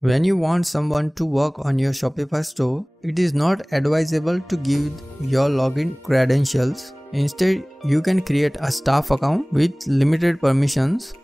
When you want someone to work on your Shopify store, it is not advisable to give your login credentials. Instead, you can create a staff account with limited permissions.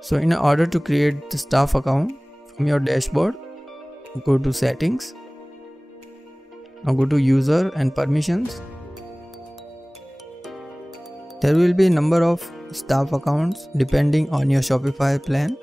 So in order to create the staff account from your dashboard, go to settings. Now go to user and permissions. There will be a number of staff accounts depending on your Shopify plan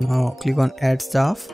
now click on add staff.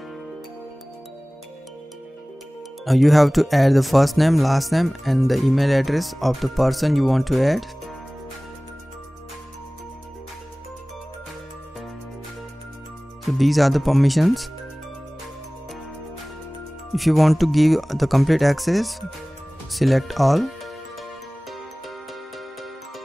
Now you have to add the first name last name and the email address of the person you want to add. So these are the permissions. If you want to give the complete access select all.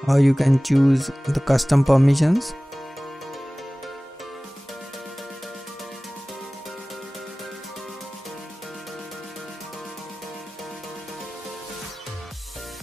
Or you can choose the custom permissions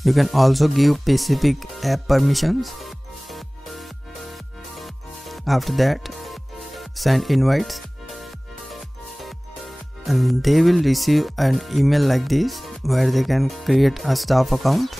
You can also give specific app permissions. After that, send invites and they will receive an email like this where they can create a staff account.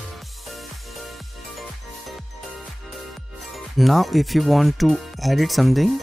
Now if you want to edit something,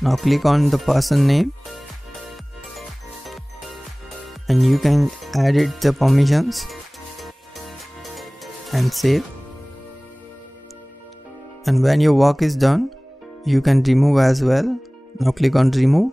now click on the person name and you can edit the permissions and save and when your work is done you can remove as well. Now click on remove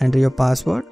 enter your password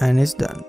and it's done.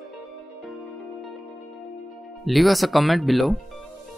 Leave us a comment below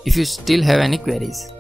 if you still have any queries.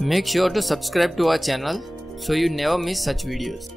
Make sure to subscribe to our channel so you never miss such videos